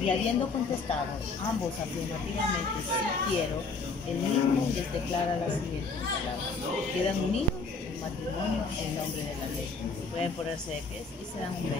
Y habiendo contestado ambos afirmativamente sí quiero, el mismo les declara las siguientes palabras. Quedan unidos en matrimonio en nombre de la ley. Pueden ponerse de pies y se dan un beso.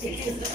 certeza.